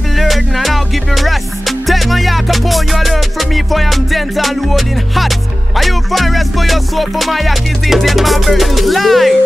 devil hurting and I'll give you rest. Take my yak upon you, I learn from me, for I am gentle and rolling hot. Are you find rest for your soul, for my yak is easy and my burden's light.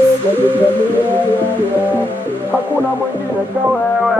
hakuna mwingine ka wewe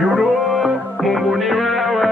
you know mungu ni wewe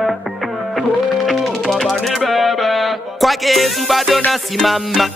oh, baba ni bebe kwake Yesu bado nasimama,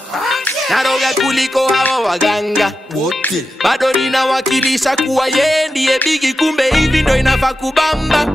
naroga kuliko hawa waganga. Wote, bado ninawakilisha kuwa yeye ndiye bigi, kumbe hivi ndo inafaa kubamba.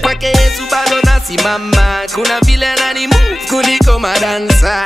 Kwake Yesu bado nasimama, kuna vile nani move kuliko madansa.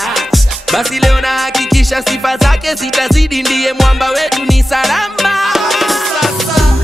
Basi leo nahakikisha sifa zake zitazidi, ndiye mwamba wetu ni salama.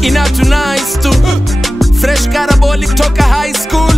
Ina nice tu. Fresh karaboli kutoka high school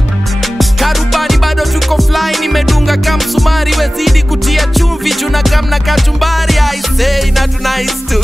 karubani bado tuko fly nimedunga kamsumari wezidi kutia chumvi chuna kamna kachumbari. I say na tu nice tu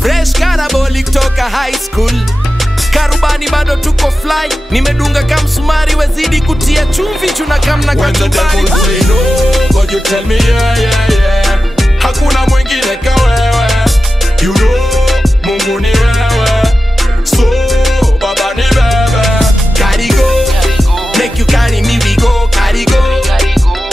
fresh karaboli kutoka high school. Karubani bado tuko fly nimedunga kamsumari wezidi kutia chumvi chuna kamna kachumbari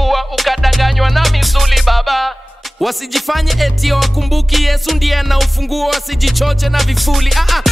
kifua ukadanganywa na misuli baba. Wasijifanye eti wakumbuki Yesu ndiye ana ufunguo, wasijichoche na vifuli. Ah, ah.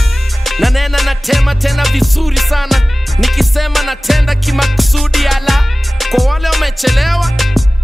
Nanena natema tena vizuri sana, nikisema natenda kimakusudi. Ala, kwa wale wamechelewa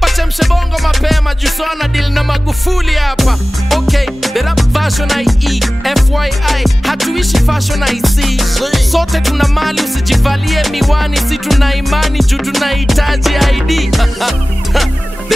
wachemshe bongo mapema, juu dili deal na Magufuli hapa. Okay, the rap version IE FYI, hatuishi fashion IC. Sote tuna mali, usijivalie miwani, si tuna imani juu tunahitaji.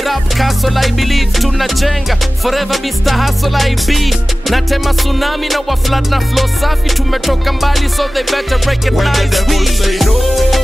Rap castle I believe tunajenga forever Mr. Hustle I be natema tsunami na waflat na flow safi tumetoka mbali so they better When the recognize devil me say no,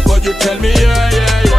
but you tell me yeah, yeah, yeah.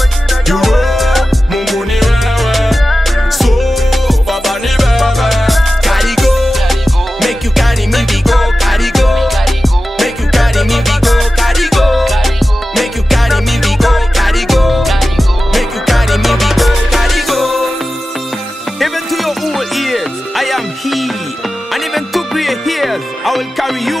years, I will carry you.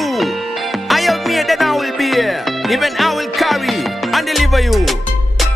I have made then I will be here. Even I will carry and deliver you.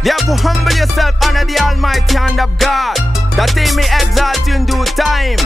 Therefore, humble yourself under the almighty hand of God, that he may exalt you in due time.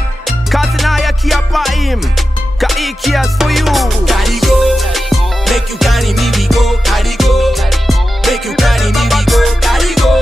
Cause now you care for him, cause he cares for you. Carry go, make you carry me, we go, carry go, make you carry me, we go, carry go,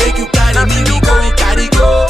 make you carry me, we go, carry go,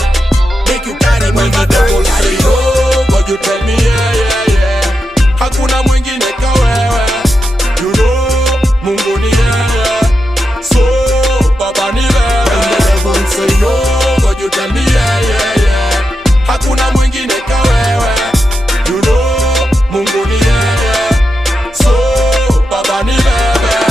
make you carry me, we go, carry go.